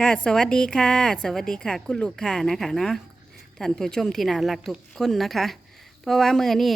ค่ะสวัสดีค่ะ สวัสดีค่ะ คุณลูกค้านะคะเนาะท่านผู้ชมที่น่ารักทุกคนนะคะ เพราะว่าเมื่อนี่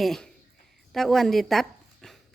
ตาอ้วนดิตัด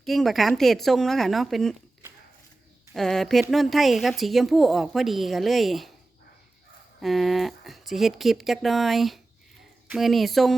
กิ่งบะขามเทศทรงเนาะค่ะเนาะเป็นเอ่อเพชรนนไทยกับสีชมพูออกพอดีกันเลยอ่าสิเฮ็ดคลิปจักหน่อยเมื่อนี่ทรง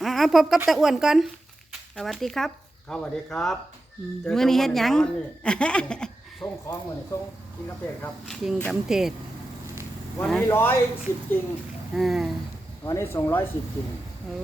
เอาเอาพบกับตาอ้วนก่อนสวัสดีครับครับสวัสดีครับอืมจมื้อนี้เฮ็ดหยังวันนี้ ส่งของวันนี้ส่งกินกาแฟครับกิ่งกำเทศวันนี้ร้อยสิบจริง อ่า วันนี้ส่งร้อยสิบจริง โอ้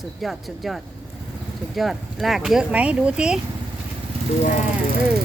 สุดยอด สุดยอด สุดยอด ลากเยอะไหมดูทีดูเอาอ่าดูเออ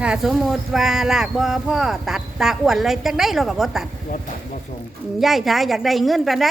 ถ้าสมมติว่าลากบ่พ่อตัดตาอ้วนเลยจังได้เราก็บ่ตัดแล้วตัดมาส่งอืมยายท้ายอยากได้เงินปานใด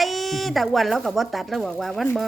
ตาอ้วนเราก็บ่ตัดแล้วบอกว่ามันบ่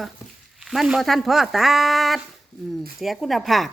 มันบ่ทันพ่อตัดอืมเสียคุณภาพ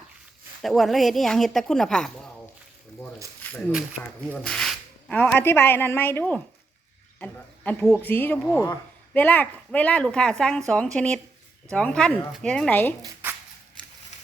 ตาอ้วนเราเฮ็ดอีหยังเฮ็ดแต่คุณภาพ บ่เอาผมบ่ได้ได้ราคาก็มีปัญหา เอาอธิบายอันนั้นไหมดู อันอันผูกสีชมพูอ๋อ เวลาเวลาลูกค้าสั่งสองชนิดสองพันเฮ็ดจังได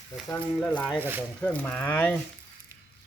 แต่สั่งละลายๆก็ต้องเครื่องหมาย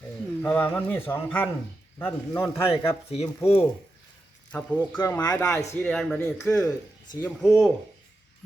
เออเพราะว่ามันมีสองพันท่านโนนไทยกับสีชมพู ถ้าผูกเครื่องหมายได้สีแดงแบบนี้คือสีชมพู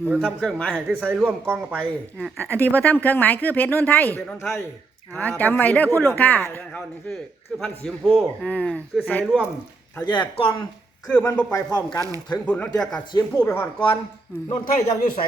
เราทำเครื่องหมายให้คือใส่ร่วมกล้องไป อ่าอันที่พอทำเครื่องหมายคือเพชรนุ่นไทยเป็นนนไทย อ๋อจำไว้เด้อคุณลูกค้าเขานี่คือคือพันธุ์สีชมพูอ่าคือใส่ร่วมถ้าแยกกล้องคือมันบ่ไปพร้อมกันถึงผุนนักเทียกับสีชมพูไปหอดก่อนนนไทยจำอยู่ใส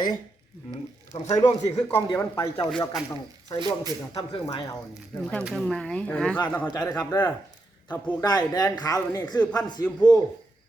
ต้องใส่ร่วมสิคือกล้องเดียวมันไปเจ้าเดียวกันต้องใส่ร่วมสิต้องทำเครื่องหมายเอานี่อืมทำเครื่องหมายเอออะลูกค้าต้องเข้าใจนะครับเด้อถ้าผูกได้แดงขาวแบบนี้คือพันธุ์สีชมพู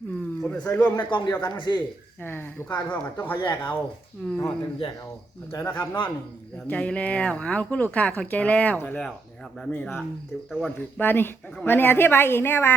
อืมผมจะใส่ร่วมในกล้องเดียวกันทั้งสี่อ่า ลูกค้าพ่อกันต้องเขาแยกเอาอืมต้องต้องแยกเอาเข้าใจนะครับเนอนนี่แบบนี้ใจแล้วเอาคุณลูกค้าเข้าใจแล้ว ใจแล้วนี่ครับแบบนี้ละที่ตะวันที่บานี้ทั้งข้างในบานี้อธิบายอีกแน่ว่า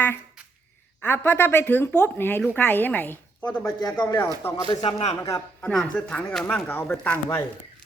อะพอถ้าไปถึงปุ๊บนี่ให้ลูกค้ายังไงพอต้องไปแจกกล้องแล้วต้องเอาไปซ้ำน้ำนะครับเอาน่ะน้ำเส้นถังในกระมังก็เอาไปตั้งไว้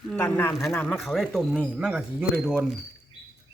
อืมตั้งน้ำให้น้ำมันเขาได้ตุ่มนี่มันก็สิอยู่ได้โดน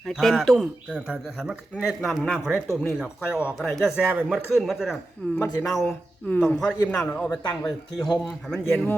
ให้เต็มตุ่ม ถ้าถ้าถ้ามันเน็ตน้ำน้ำเขาได้ตุ่มนี่แล้วค่อยออกอะไรจะแซ่ไปเมื่อคืนเมื่อจะนั้นอืมมันสิเน่าอืม ต้องพออิ่มน้ำแล้วเอาไปตั้งไว้ที่ห่มให้มันเย็นหม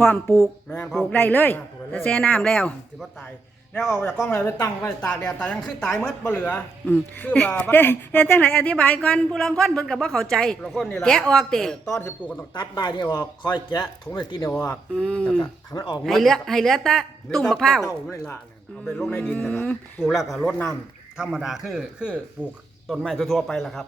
พร้อมปลูกแม่นปลูกได้เลยปลูกได้แต่แช่น้ำแล้ว สิบ่ตายแล้วเอาจากกล้องอะไรไปตั้งไว้ตากแดดตายยังคือตายหมดบ่เหลือ อืมคือว่ามัน เฮ็ดเฮ็ดจังไหนอธิบายก่อนผู้ลางคนเพิ่นก็บ่เข้าใจ เราคนนี่ละแกะออกติ เตอนสิปลูกก็ต้องตัดได้นี่ออกคอยแกะถุงไอติมเนี่ยออกอืมแล้วก็ให้มันออกหมดให้เหลือให้เหลือแตะตุ่มมะพร้าว เต้ไม่ได้ละเนี่ย เอาไปลงในดินแล้วก็ปลูกแล้วก็รดน้ำธรรมดาคือคือปลูกต้นไม้ทั่วๆไปละครับ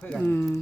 คือกันอืม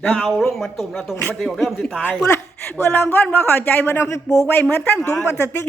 เดี๋ยวเอาลงมันตุ่มแล้วตรงมันจะเริ่มสิตายผู้ละผู้ลางคนบ่เข้าใจเพิ่นเอาไปปลูกไว้เหมือนทั้งถุงพลาสติก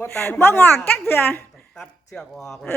บ่ตายมันบ่งอกจักเทื่อต้องตัดเชือกออกเอ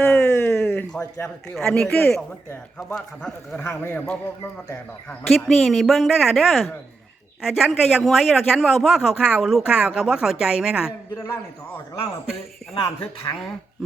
อคอยแจ๊บที่ออกอันนี้คือตรงมันแตกเขาว่าขันทักกระทางมันเนี่ยบ่บ่บ่บ่แตกดอกห่างมัคลิปนี้นี่เบิ่งเด้อค่ะเด้อเออนี่ครับอาฉันก็อยากหัวอยู่หรอกฉันเว้าพ่อข่าวๆลูกข่าวก็บ่เข้าใจไหมค่ะ อยู่ด้านล่างนี่ต้องออกจากล่างเราไปเอาน้ำใช้ถัง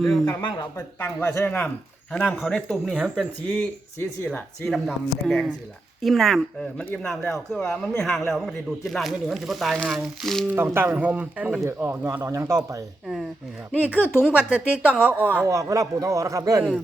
หรือกระมังเราเอาไปตั้งไว้ใช้น้ำให้น้ำเขาในตุ่มนี่ให้มันเป็นสีสีสีละสีดำดำๆแดงๆสีละอิ่มน้ำ เออมันอิ่มน้ำแล้วคือว่ามันไม่ห่างแล้วมันก็จะดูดกินน้ำอยู่นี่มันสิบ่ตายง่ายอืม ต้องตั้งไว้ห่มอันนี้มันก็จะออกยอดออกหยังต่อไปเออนี่ครับนี่คือถุงพลาสติกต้องเอาออก เอาออกเวลาปลูกต้องออกนะครับเด้อนี่อืม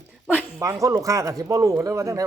บางคนลูกค้าก็สิบ่รู้เลยว่าจังได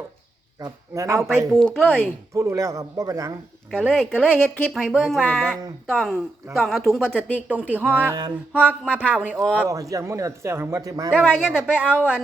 กับแนะนำเอาไปปลูกเลย ผู้รู้แล้วก็บ่เป็นหยัง ก็เลยก็เลยเฮ็ดคลิปให้เบิ่งว่าเฮ็ดให้เบิ่งต้องครับต้องเอาถุงพลาสติกตรงที่ห่อแม่น ห่อมะพร้าวนี่ออเอาก ออกให้เจียงมื้อนี้แจ้วให้หมดที่มาแต่ว่าอย่าแต่ไปเอาอัน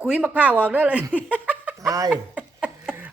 ขุยมะพร้าวออกเด้อเลย ตาย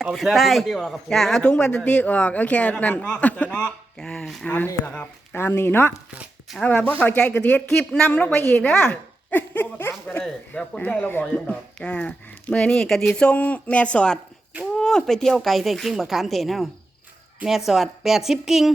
เอาแท้ได้ถุงพลาสติกออกกับจ้าเอาถุงพลาสติกออกโอเคนั่นเนาะเข้าใจเนาะจ้าตาอ่ามนี่แหละครับตามนี้เนาะเอาว่าบ่เข้าใจก็สิเฮ็ดคลิปนำลงไปอีกเด้อ โทรมาถามก็ได้เดี๋ยวคุณยายเราบอกเองดอก จ้ามื้อนี้ก็สิส่งแม่สอดโอ้ยไปเที่ยวไกลแต่กิ่งบักขามเทศเฮา แม่สอด80กิ่ง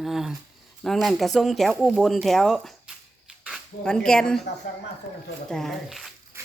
อ่านอกนั้นก็ส่งแถวอุบลแถวขอนแก่นจ้า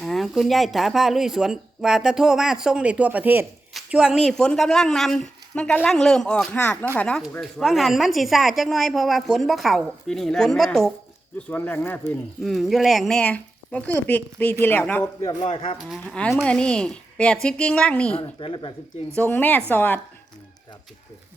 อ่าคุณยายถาผ้าลุยสวนว่าแตะโทรมาส่งได้ทั่วประเทศ ช่วงนี้ฝนกำลังนำมันกำลังเริ่มออกหากเนาะค่ะเนาะว่างหันมันสีซาจักหน่อยเพราะว่าฝนบ่เข้าปีนี้แรฝงนแน่บ่ตกอยู่สวนแรงแน่ปีนี้อืมอยู่แรงแน่บ่คือปีปีที่แล้วเนาะครบเรียบร้อยครับอ่าอ่าเมื่อนี้80กิ่งล่างนี่เป็นละแปดสิบจริงส่งแม่สอดแปดสิบจริง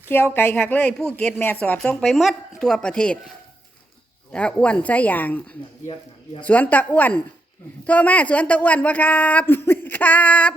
เที่ยวไกลคักเลยผู้เก็ตแม่สอดส่งไปหมดทั่วประเทศตาอ้วนซะอย่างหนังเอียดหนังเอียดสวนตะอ้วนโทรมาสวนตะอ้วนวะครับ ครับ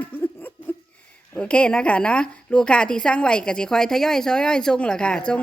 โอเคนะคะเนาะลูกค้าที่สั่งไว้ก็สิคอยทยอยซอยๆส่งล่ะค่ะส่ง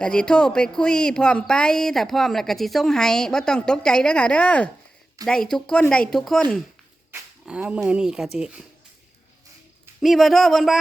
ก็สิโทรไปคุยพร้อมไปถ้าพร้อมแล้วก็สิส่งให้บ่ต้องตกใจเด้อค่ะเด้อได้ทุกคนได้ทุกคนเอามื้อนี้ก็สิมีเบอร์โทรบนบ่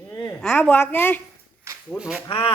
นี่อ้าวบอกไงศูนย์หกห้า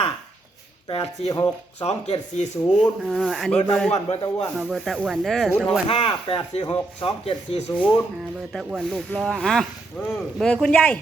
แปดสี่หกสองเจ็ดสี่ศูนย์เอออันนี้เบอร์ตะอ้วนเบอร์ตะอ้วนเอาเบอร์ตาอ้วนเด้อศูนย์ตาหอ้วกนห้าแปดสี่หกสองเจ็ดสี่ศูนย์อ่าเบอร์ตาอ้วนรูปรออ้าวเออเบอร์คุณยาย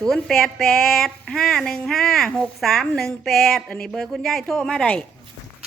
ศูนย์แปดแปดห้าหนึ่งห้าหกสามหนึ่งแปดอันนี้เบอร์คุณยายโทรมาได้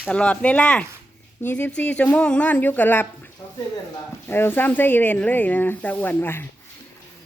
ตลอดเวลา24ชั่วโมงนอนอยู่กับหลับสองเซเว่นละเออซ้ำเซเว่นเลยนะตาอ้วนว่า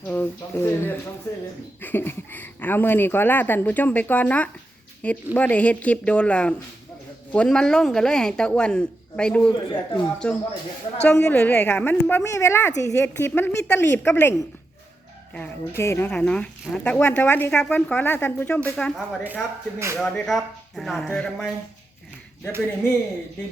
โอสองเคเซเว่นสองเซเว่นเอามือนี่ขอลาท่านผู้ชมไปก่อนเนาะเฮ็ดบ่ได้เฮ็ดคลิปโดนแล้วฝนมันลงก็เลยให้ตาอ้วนไปดูอืมจงจงอยู่เรื่อยๆค่ะ มันบ่มีเวลาสิเฮ็ดคลิปมันมีแตะลีบกับเล่งค่ะโอเคเนาะค่ะเนาะอ่าตาอ้วนสวัสดีครับก่อนขอลาท่านผู้ชมไปก่อนครับสวัสดีครับคลิปนี้สวัสดีครับคุณหนาเจอกันไหมเดี๋ยวเป็นมี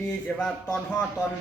ดีๆจะว่าตอนฮอดตอน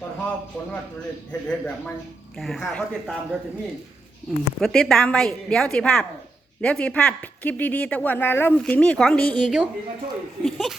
ตอนฮอดผลว่าเห็ดเห็ดแบบไหมลูกค้าเขาติดตามเดี๋ยวจะมี อืมก็ติดตามไว้ เดี๋ยวสิภาพ เดี๋ยวสิพลาดคลิปดีๆตะอ้วนว่าแล้วสิมีของดีอีกอยู่ดีมาช่วยอีก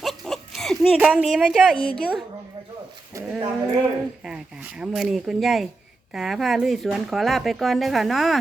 สิมีของดีมาโชว์อีกอยู่ มีมาช่วยเอติดตามไปเลยค่ะค่ะเอามื่อนี้คุณยายตาผ้าลุยสวนขอลาไปก่อนเด้อค่ะเนาะ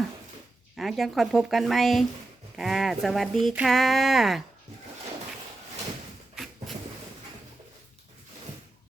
อาจังคอยพบกันใหม่ค่ะ สวัสดีค่ะ